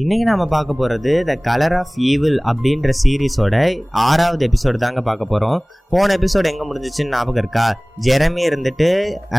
இன்றைக்கி நாம் பார்க்க போகிறது த கலர் ஆஃப் ஈவில் அப்படின்ற சீரிஸோட ஆறாவது எபிசோடு தாங்க பார்க்க போகிறோம் போன எபிசோடு எங்கே முடிஞ்சிச்சுன்னு ஞாபகம் இருக்கா? ஜெரமி இருந்துட்டு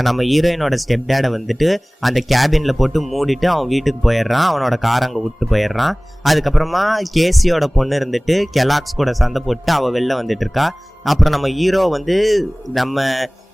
நம்ம ஹீரோயினோட ஸ்டெப் டேடை வந்துட்டு அந்த கேபினில் போட்டு மூடிட்டு அவன் வீட்டுக்கு போயிடுறான். அவனோட கார் அங்கே விட்டு போயிடுறான். அதுக்கப்புறமா கேசியோட பொண்ணு இருந்துட்டு கெலாக்ஸ் கூட சண்டை போட்டு அவள் வெளில வந்துட்டு இருக்கா. அப்புறம் நம்ம ஹீரோ வந்து நம்ம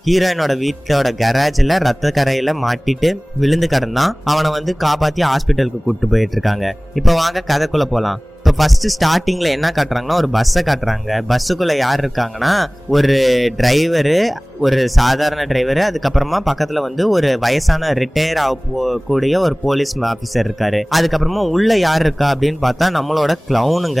ஹீரோயினோட வீட்டோட கராஜில் ரத்த கரையில் மாட்டிட்டு விழுந்து கிடந்தான். அவனை வந்து காப்பாற்றி ஹாஸ்பிட்டலுக்கு கூப்பிட்டு போயிட்டு இருக்காங்க. இப்போ வாங்க கதைக்குள்ளே போகலாம் இப்போ ஃபஸ்ட்டு ஸ்டார்டிங்கில் என்ன காட்டுறாங்கன்னா ஒரு பஸ்ஸை காட்டுறாங்க. பஸ்ஸுக்குள்ளே யார் இருக்காங்கன்னா ஒரு டிரைவரு ஒரு சாதாரண டிரைவரு அதுக்கப்புறமா பக்கத்தில் வந்து ஒரு வயசான ரிட்டையர் ஆக கூடிய ஒரு போலீஸ் ஆஃபீஸர் இருக்காரு. அதுக்கப்புறமா உள்ள யார் இருக்கா அப்படின்னு பார்த்தா நம்மளோட கிளவுனுங்க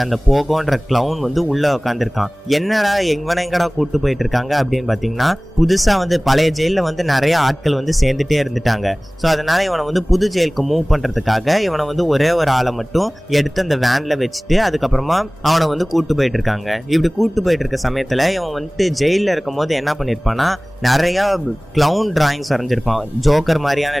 அந்த போகோன்ற கிளவுன் வந்து உள்ள உட்காந்துருக்கான் என்னடா எங்கன எங்கடா கூட்டு போயிட்டு இருக்காங்க அப்படின்னு பார்த்தீங்கன்னா புதுசாக வந்து பழைய ஜெயிலில் வந்து நிறைய ஆட்கள் வந்து சேர்ந்துட்டே இருந்துட்டாங்க. ஸோ அதனால இவனை வந்து புது ஜெயிலுக்கு மூவ் பண்ணுறதுக்காக இவனை வந்து ஒரே ஒரு ஆளை மட்டும் எடுத்து அந்த வேனில் வச்சு வச்சுட்டு அதுக்கப்புறமா அவனை வந்து கூட்டு போயிட்டு இருக்காங்க இப்படி கூட்டு போயிட்டு இருக்க சமயத்துல இவன் வந்துட்டு ஜெயில இருக்கும் போது என்ன பண்ணிருப்பான்னா நிறைய கிளவுன் டிராயிங்ஸ் வரைஞ்சிருப்பான். ஜோக்கர் மாதிரியான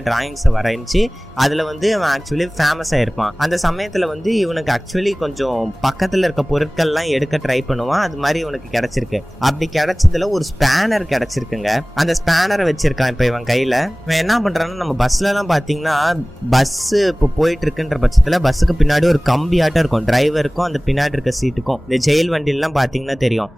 டிராயிங்ஸை வரைஞ்சி அதுல வந்து அவன் ஆக்சுவலி ஃபேமஸ் ஆயிருப்பான். அந்த சமயத்துல வந்து இவனுக்கு ஆக்சுவலி கொஞ்சம் பக்கத்துல இருக்க பொருட்கள்லாம் எடுக்க ட்ரை பண்ணுவான். அது மாதிரி இவனுக்கு கிடைச்சிருக்கு. அப்படி கிடைச்சதுல ஒரு ஸ்பேனர் கிடைச்சிருக்குங்க. அந்த ஸ்பேனரை வச்சிருக்கான் இப்ப இவன் கையில. இவன் என்ன பண்றான்னா நம்ம பஸ்ல எல்லாம் பாத்தீங்கன்னா பஸ் இப்போ போயிட்டு இருக்குன்ற பட்சத்துல பஸ்ஸுக்கு பின்னாடி ஒரு கம்பியாட்டம் இருக்கும். டிரைவருக்கும் அந்த பின்னாடி இருக்க சீட்டுக்கும் இந்த ஜெயில் வண்டிலாம் பார்த்தீங்கன்னா தெரியும்.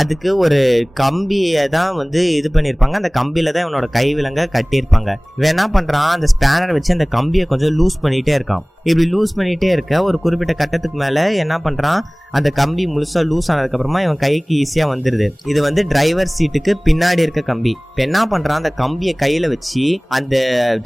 அதுக்கு ஒரு கம்பியை தான் வந்து இது பண்ணியிருப்பாங்க அந்த கம்பியில தான் இவனோட கை விலங்க கட்டியிருப்பாங்க. இவன் என்ன பண்ணுறான் அந்த ஸ்பேனர் வச்சு அந்த கம்பியை கொஞ்சம் லூஸ் பண்ணிகிட்டே இருக்கான். இப்படி லூஸ் பண்ணிகிட்டே இருக்க ஒரு குறிப்பிட்ட கட்டத்துக்கு மேலே என்ன பண்ணுறான் அந்த கம்பி முழுசாக லூஸ் ஆனதுக்கப்புறமா இவன் கைக்கு ஈஸியாக வந்துடுது இது வந்து டிரைவர் சீட்டுக்கு பின்னாடி இருக்க கம்பி. இப்போ என்ன பண்ணுறான் அந்த கம்பியை கையில் வச்சு அந்த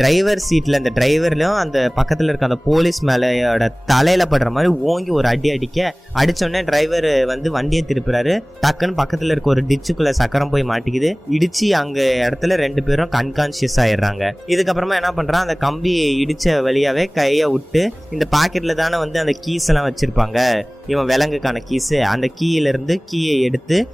டிரைவர் சீட்டில் அந்த டிரைவர்லையும் அந்த பக்கத்தில் இருக்க அந்த போலீஸ் மேலோட தலையில் படுற மாதிரி ஓங்கி ஒரு அடி அடிக்க அடிச்சோடனே டிரைவர் வந்து வண்டியை திருப்புறாரு. டக்குன்னு பக்கத்துல இருக்க ஒரு டிச்சுக்குள்ள சக்கரம் போய் மாட்டிக்குது. இடிச்சு அங்க இடத்துல ரெண்டு பேரும் கன்கான்சியஸ் ஆயிடுறாங்க. இதுக்கப்புறமா என்ன பண்றான் அந்த கம்பி இடிச்ச வழியாவே கையை விட்டு இந்த பாக்கெட்ல தானே வந்து அந்த கீஸ் எல்லாம் வச்சிருப்பாங்க. இவன் விலங்குக்கான கீஸ் அந்த கீயில இருந்து கீயை எடுத்து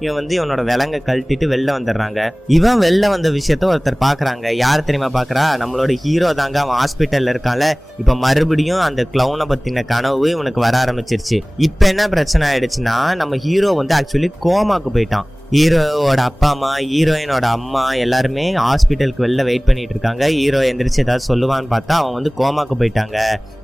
இவன் வந்து இவனோட விலங்கை கழட்டிட்டு வெளில வந்துடுறாங்க. இவன் வெளில வந்த விஷயத்த ஒருத்தர் பாக்குறாங்க. யார் தெரியுமா பாக்குறா? நம்மளோட ஹீரோ தாங்க. அவன் ஹாஸ்பிட்டல்ல இருக்கான்ல. இப்ப மறுபடியும் அந்த கிளவுனை பத்தின கனவு இவனுக்கு வர ஆரம்பிச்சிருச்சு. இப்ப என்ன பிரச்சனை ஆயிடுச்சுன்னா நம்ம ஹீரோ வந்து ஆக்சுவலி கோமாக்கு போயிட்டான். ஹீரோவோட அப்பா அம்மா ஹீரோயினோட அம்மா எல்லாருமே ஹாஸ்பிட்டலுக்கு வெளில வெயிட் பண்ணிட்டு இருக்காங்க. ஹீரோ எந்திரிச்சு ஏதாவது சொல்லுவான்னு பார்த்தா அவன் வந்து கோமாக்கு போயிட்டாங்க.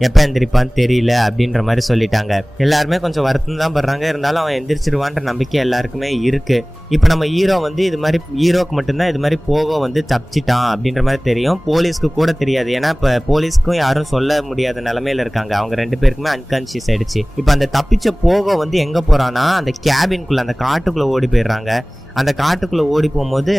எப்போ எந்திரிப்பான்னு தெரியல அப்படின்ற மாதிரி சொல்லிட்டாங்க. எல்லாருமே கொஞ்சம் வருத்தம் தான் படுறாங்க. இருந்தாலும் அவன் எந்திரிச்சிருவான்ற நம்பிக்கை எல்லாருக்குமே இருக்கு. இப்போ நம்ம ஹீரோ வந்து இது மாதிரி ஹீரோக்கு மட்டும்தான் இது மாதிரி போக வந்து தப்பிச்சிட்டான் அப்படின்ற மாதிரி தெரியும். போலீஸ்க்கு கூட தெரியாது. ஏன்னா இப்போ போலீஸ்க்கும் யாரும் சொல்ல முடியாத நிலமையில இருக்காங்க. அவங்க ரெண்டு பேருக்குமே அன்கான்சியஸ் ஆயிடுச்சு. இப்போ அந்த தப்பிச்ச போக வந்து எங்க போறான்னா அந்த கேபின்குள்ள அந்த காட்டுக்குள்ள ஓடி போயிடுறாங்க. ね。அந்த காட்டுக்குள்ள ஓடி போகும்போது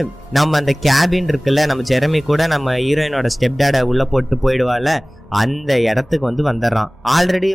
நம்ம அந்த கேபின் இருக்குல்ல நம்ம ஜெரமி கூட நம்ம ஹீரோயினோட ஸ்டெப் டேடை உள்ள போட்டு போயிடுவால அந்த இடத்துக்கு வந்து வந்துடுறான். ஆல்ரெடி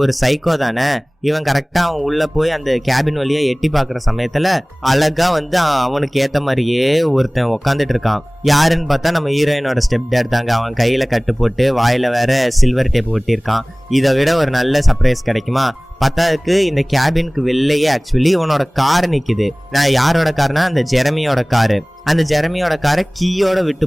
ஒரு சைக்கோ தானே. இவன் கரெக்டாக அவன் உள்ள போய் அந்த கேபின் வழியாக எட்டி பார்க்குற சமயத்தில் அழகா வந்து அவனுக்கு ஏற்ற மாதிரியே ஒருத்தன் உக்காந்துட்டு இருக்கான். யாருன்னு பார்த்தா நம்ம ஹீரோயினோட ஸ்டெப் டேட் தாங்க. அவன் கையில் கட்டு போட்டு வாயில் வேற சில்வர் டேப் ஒட்டியிருக்கான். இதை விட ஒரு நல்ல சர்ப்ரைஸ் கிடைக்குமா? பத்தாதுக்கு இந்த கேபினுக்கு வெளிலேயே ஆக்சுவலி இவனோட கார் நிற்குது நான் யாரோட கார்னா அந்த ஜெரமியோட காரு. அந்த ஜெரமியோட காரை கீயோட விட்டு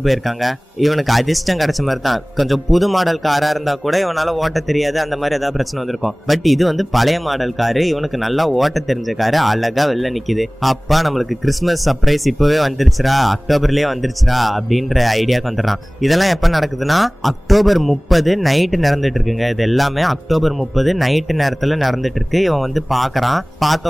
போயிருக்காங்க. இவனுக்கு அதிர்ஷ்டம் கிடைச்ச மாதிரி தான் கொஞ்சம் புது மாடல் காரா இருந்தா கூட இவனால ஓட்ட தெரியாது. அந்த மாதிரி ஏதாவது பிரச்சனை வந்திருக்கும். பட் இது வந்து பழைய மாடல் காரு இவனுக்கு நல்லா ஓட்ட தெரிஞ்ச காரு அழகா வெளில நிக்குது. அப்பா நம்மளுக்கு கிறிஸ்மஸ் சர்ப்ரைஸ் இப்பவே வந்துருச்சுரா அக்டோபர்லயே வந்துருச்சுரா அப்படின்ற ஐடியாக்கு வந்துடுறான். இதெல்லாம் எப்ப நடக்குதுன்னா அக்டோபர் முப்பது நைட்டு நடந்துட்டு இருக்குங்க. இது எல்லாமே அக்டோபர் முப்பது நைட்டு நேரத்துல நடந்துட்டு இருக்கு. இவன் வந்து பாக்குறான். பார்த்த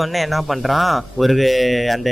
உடனே என்ன பண்றான்? ஒரு அந்த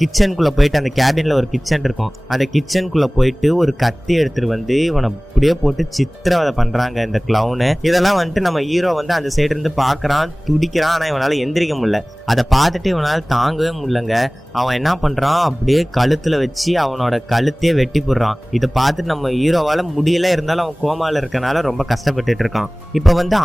கிச்சனுக்குள்ளே போயிட்டு அந்த கேபினில் ஒரு கிச்சன் இருக்கும். அந்த கிச்சனுக்குள்ளே போயிட்டு ஒரு கத்தி எடுத்துட்டு வந்து இவனை அப்படியே போட்டு சித்திரவதை பண்ணுறாங்க இந்த கிளவுனு இதெல்லாம் வந்துட்டு நம்ம ஹீரோ வந்து அந்த சைடு இருந்து பார்க்குறான் துடிக்கிறான் ஆனால் இவனால் எந்திரிக்க முடியல. அதை பார்த்துட்டு இவனால் தாங்கவே முடியலங்க. அவன் என்ன பண்ணுறான் அப்படியே கழுத்தில் வச்சு அவனோட கழுத்தையே வெட்டி போடுறான். இதை பார்த்துட்டு நம்ம ஹீரோவால் முடியல இருந்தாலும் அவன் கோமாவில் இருக்கனால ரொம்ப கஷ்டப்பட்டுட்டு இருக்கான். இப்போ வந்து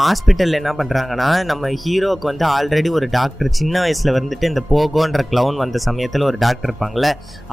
ஹாஸ்பிட்டலில் என்ன பண்ணுறாங்கன்னா நம்ம ஹீரோவுக்கு வந்து ஆல்ரெடி ஒரு டாக்டர் சின்ன வயசில் வந்துட்டு இந்த போகோன்ற கிளவுன் வந்த சமயத்தில் ஒரு டாக்டர் இருப்பாங்கல்ல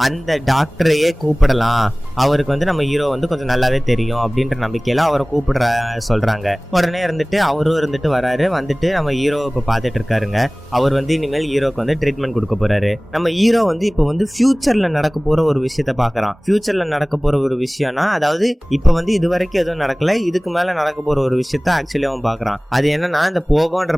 அந்த டாக்டரையே கூப்பிடலாம். அவருக்கு வந்து நம்ம ஹீரோ வந்து கொஞ்சம் நல்லாவே தெரியும் அப்படின்ற நம்பிக்கையில அவரை கூப்பிடுற சொல்றாங்க. உடனே இருந்துட்டு அவரும் இருந்துட்டு வராரு. வந்துட்டு நம்ம ஹீரோ இப்போ பார்த்துட்டு இருக்காருங்க. அவர் வந்து இனிமேல் ஹீரோக்கு வந்து ட்ரீட்மெண்ட் கொடுக்க போறாரு. நம்ம ஹீரோ வந்து இப்போ வந்து ஃபியூச்சர்ல நடக்க போற ஒரு விஷயத்த பார்க்கறான். ஃபியூச்சர்ல நடக்க போற ஒரு விஷயம்னா அதாவது இப்போ வந்து இது வரைக்கும் எதுவும் நடக்கல இதுக்கு மேல நடக்க போற ஒரு விஷயத்த ஆக்சுவலி அவன் பார்க்கறான். அது என்னன்னா இந்த போகோன்ற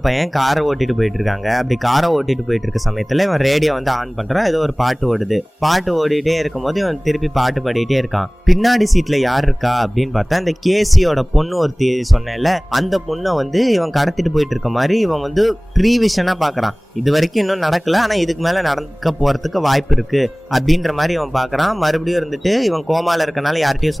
பையன் காரை ஓட்டிட்டு போயிட்டு இருக்காங்க. அப்படி காரை ஓட்டிட்டு போயிட்டு இருக்க சமயத்துல இவன் ரேடியோ வந்து ஆன் பண்றான். ஏதோ ஒரு பாட்டு ஓடுது. பாட்டு ஓடிட்டே இருக்கும்போது இவன் திருப்பி பாட்டு பாடிட்டே இருக்கான். பின்னாடி சீட்ல யார் இருக்கா அப்படின்னு பார்த்தா இந்த கேசியோட பொண்ணு ஒருத்தி சொன்னேன்ல அந்த பொண்ணை வந்து இவன் கடத்திட்டு போயிட்டு இருக்க மாதிரி இவன் வந்து ப்ரீவிஷனா பாக்குறான். இது வரைக்கும் இன்னும் நடக்கல ஆனா இதுக்கு மேல நடக்க போறதுக்கு வாய்ப்பு இருக்கு அப்படின்ற மாதிரி இவன் பாக்குறான். மறுபடியும் இருந்துட்டு இவன் கோமால இருக்கனால யார்கிட்டயும்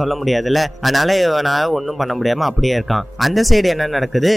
சொல்ல முடியாதுல்ல. அதனால இவனால ஒன்றும் பண்ண முடியாம அப்படியே இருக்கான். அந்த சைடு என்ன நடக்குது?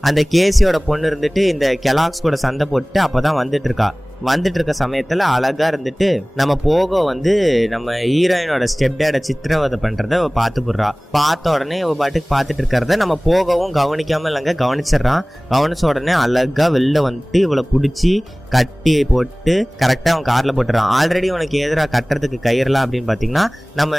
அந்த கேசியோட பொண்ணு இருந்துட்டு இந்த கெலாக்ஸ் கூட சண்டை போட்டு அப்பதான் வந்துட்டு இருக்கா. வந்துட்டு இருக்க சமயத்துல அழகா இருந்துட்டு நம்ம போக வந்து நம்ம ஹீரோயினோட ஸ்டெப் டேட சித்திரவதை பண்றத பார்த்து போடுறா. பார்த்த உடனே இவ பாட்டுக்கு பார்த்துட்டு இருக்கிறத நம்ம போகவும் கவனிக்காம இல்லைங்க கவனிச்சிடுறான். கவனிச்ச உடனே அழகா வெளில வந்துட்டு இவளை பிடிச்சி கட்டி போட்டு கரெக்டாக அவன் காரில் போட்டுறான். ஆல்ரெடி உனக்கு எதிராக கட்டுறதுக்கு கயிறுலாம் அப்படின்னு பார்த்தீங்கன்னா நம்ம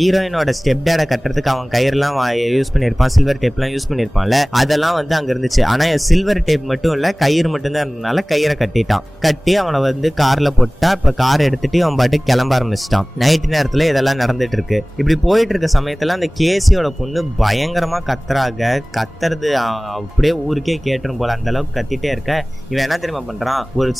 ஹீரோயினோட ஸ்டெப் டேடை கட்டுறதுக்கு அவன் கயிறுலாம் யூஸ் பண்ணியிருப்பான் சில்வர் டேப்லாம் யூஸ் பண்ணியிருப்பான்ல. அதெல்லாம் வந்து அங்கே இருந்துச்சு. ஆனால் சில்வர் டேப் மட்டும் இல்லை கயிறு மட்டும்தான் இருந்ததுனால கயிறை கட்டிட்டான். கட்டி அவன் அவனை வந்து காரில் போட்டா இப்போ கார் எடுத்துட்டு அவன் பாட்டு கிளம்ப ஆரம்பிச்சிட்டான். நைட்டு நேரத்தில் இதெல்லாம் நடந்துட்டு இருக்கு இப்படி போயிட்டு இருக்க சமயத்தில் அந்த கேசியோட பொண்ணு பயங்கரமாக கத்துறாங்க. கத்துறது அப்படியே ஊருக்கே கேட்டுரும் போல. அந்த அளவுக்கு கத்திட்டே இருக்க. இவன் என்ன தெரியுமா பண்றான்? ஒரு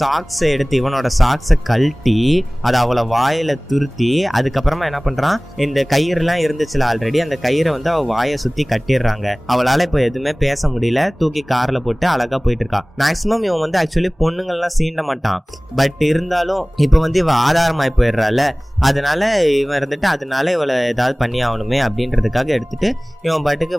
சாக்ஸை எடுத்து இவனோட சாக்ஸை கழட்டி அதை அவளை வாயில துருத்தி அதுக்கப்புறமா என்ன பண்றான்? இந்த கயிறுலாம் இருந்துச்சுல ஆல்ரெடி அந்த கயிறை வந்து அவ வாயை சுத்தி கட்டிடுறாங்க. அவளால இப்போ எதுவுமே பேச முடியல. தூக்கி கார்ல போட்டு அழகா போயிட்டு இருக்கா மேக்சிமம் இவன் வந்து ஆக்சுவலி பொண்ணுங்கள்லாம் சீண்ட மாட்டான். பட் இருந்தாலும் இப்போ வந்து இவ ஆதாரமாய் போயிடுறால அதனால இவன் இருந்துட்டு அதனால இவளை ஏதாவது பண்ணி ஆகணுமே அப்படின்றதுக்காக எடுத்துட்டு இவன் பாட்டுக்கு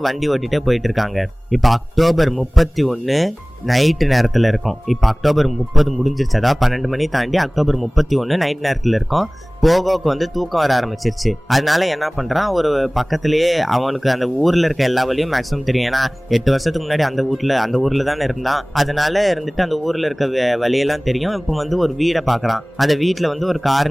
வண்டி ஓட்டிட்டே போயிட்டு இருக்காங்க. இப்போ அக்டோபர் முப்பத்தி ஒன்று நைட்டு நேரத்தில் இருக்கும். இப்போ அக்டோபர் முப்பது முடிஞ்சிருச்சு அதாவது பன்னெண்டு மணி தாண்டி அக்டோபர் முப்பத்தி ஒன்று நைட் நேரத்தில் இருக்கும். போகோக்கு வந்து தூக்கம் வர ஆரம்பிச்சிருச்சு. அதனால என்ன பண்ணுறான் ஒரு பக்கத்துலேயே அவனுக்கு அந்த ஊரில் இருக்க எல்லா வழியும் மேக்ஸிமம் தெரியும். ஏன்னா எட்டு வருஷத்துக்கு முன்னாடி அந்த வீட்டில் அந்த ஊரில் தானே இருந்தான். அதனால இருந்துட்டு அந்த ஊரில் இருக்க வ- வழியெல்லாம் தெரியும். இப்போ வந்து ஒரு வீடை பார்க்குறான். அந்த வீட்டில் வந்து ஒரு கார்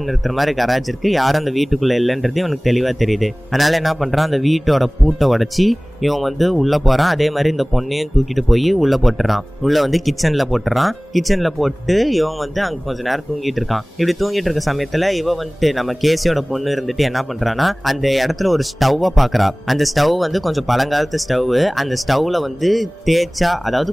நிறுத்துற மாதிரி கராஜ் இருக்கு. யாரும் அந்த வீட்டுக்குள்ளே இல்லைன்றது இவனுக்கு தெளிவாக தெரியுது. அதனால என்ன பண்ணுறான் அந்த வீட்டோட பூட்டை உடைச்சி இவன் வந்து உள்ளே போகிறான் அதே மாதிரி இந்த பொண்ணையும் தூக்கிட்டு போய் உள்ளே போட்டுறான். உள்ளே வந்து கிச்சனில் போட்டுறான். கிச்சனில் போட்டு இவன் வந்து அங்கே கொஞ்ச நேரம் தூங்கிட்டு இருக்கான். இப்படி தூங்கிட்டு இருக்க சமயத்தில் இவன் வந்துட்டு நம்ம கேசியோட பொண்ணு இருந்துட்டு என்ன பண்ணுறான்னா அந்த இடத்துல ஒரு ஸ்டவ்வை பார்க்குறா அந்த ஸ்டவ் வந்து கொஞ்சம் பழங்காலத்து ஸ்டவ் அந்த ஸ்டவ்வில் வந்து தேய்ச்சா அதாவது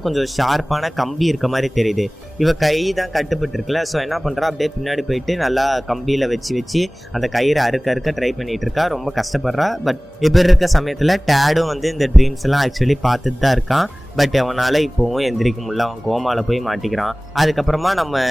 கொஞ்சம் ஷார்ப்பான கம்பி இருக்க மாதிரி தெரியுது. இவ கை தான் கட்டுப்பட்டு இருக்குல்ல ஸோ என்ன பண்ணுறா அப்படியே பின்னாடி போயிட்டு நல்லா கம்பியில் வச்சு வச்சு அந்த கயிறை அறுக்க அறுக்க ட்ரை பண்ணிட்டு இருக்கா ரொம்ப கஷ்டப்படுறா. பட் இப்போ இருக்க சமயத்தில் டேடும் வந்து இந்த ட்ரீம்ஸ் எல்லாம் ஆக்சுவலி பார்த்துட்டு தான் இருக்கான். பட் அவனால் இப்போவும் எந்திரிக்க முடியல. அவன் கோமாவில் போய் மாட்டிக்கிறான். அதுக்கப்புறமா நம்ம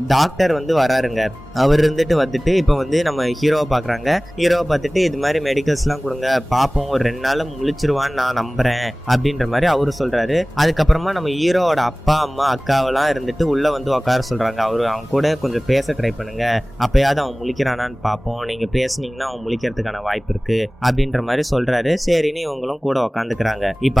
டாக்டர் வந்து வராருங்க. அவர் இருந்துட்டு வந்துட்டு இப்போ வந்து நம்ம ஹீரோவை பார்க்குறாங்க ஹீரோவை பார்த்துட்டு இது மாதிரி மெடிக்கல்ஸ்லாம் கொடுங்க. பார்ப்போம் ஒரு ரெண்டு நாள் முழிச்சிருவான்னு நான் நம்புறேன் அப்படின்ற மாதிரி அவரு சொல்கிறாரு அதுக்கப்புறமா நம்ம ஹீரோவோட அப்பா அம்மா அக்காவெல்லாம் இருந்துட்டு உள்ளே வந்து உட்கார சொல்றாங்க. அவர் அவன் கூட கொஞ்சம் பேச ட்ரை பண்ணுங்க. அப்பயாவது அவன் முழிக்கிறானான்னு பார்ப்போம் நீங்கள் பேசுனீங்கன்னா அவன் முழிக்கிறதுக்கான வாய்ப்பு இருக்கு அப்படின்ற மாதிரி சொல்கிறாரு சரின்னு இவங்களும் கூட உட்காந்துக்கிறாங்க இப்போ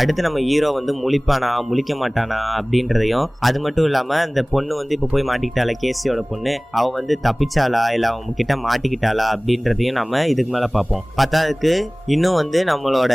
அடுத்து நம்ம ஹீரோ வந்து முழிப்பானா முழிக்க மாட்டானா அப்படின்றதையும் அது மட்டும் இல்லாம அந்த பொண்ணு வந்து இப்போ போய் மாட்டிக்கிட்டால கேசியோட பொண்ணு அவ வந்து தப்பிச்சாளா இல்ல அவன் கிட்ட மாட்டிக்கிட்டாளா அப்படின்றதையும் நம்ம இதுக்கு மேல பார்ப்போம். பத்தாவதுக்கு இன்னும் வந்து நம்மளோட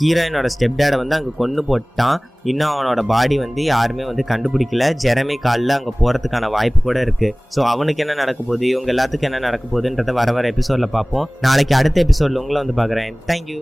ஹீரோயினோட ஸ்டெப் டேடை வந்து அங்க கொண்டு போட்டான். இன்னும் அவனோட பாடி வந்து யாருமே வந்து கண்டுபிடிக்கல. ஜெரமி காலில் அங்கே போகிறதுக்கான வாய்ப்பு கூட இருக்கு. ஸோ அவனுக்கு என்ன நடக்க போகுது? இவங்க எல்லாத்துக்கும் என்ன நடக்க போகுதுன்றத வர வர எபிசோடில் பார்ப்போம். நாளைக்கு அடுத்த எபிசோடில் உங்களை வந்து பார்க்குறேன். தேங்க்யூ